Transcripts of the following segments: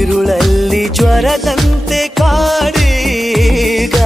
ಇರುಳಲ್ಲಿ ಜ್ವರದಂತೆ ಕಾಡೀಗ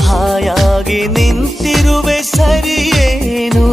ಹಾಯಾಗಿ ನಿಂತಿರುವೆ ಸರಿಯೇನು?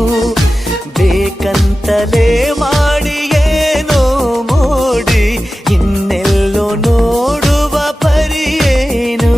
ಬೇಕಂತಲೇ ಮಾಡಿ ಏನೋ ಮೋಡಿ, ಇನ್ನೆಲ್ಲೋ ನೋಡುವ ಪರಿಯೇನು?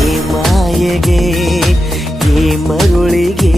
ಈ ಮಾಯೆಗೆ, ಈ ಮರುಳಿಗೆ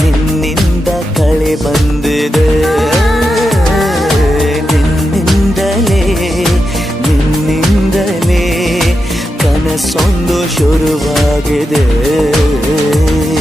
ನಿನ್ನಿಂದ ಕಳೆ ಬಂದಿದೆ. sondu şuruba gidelim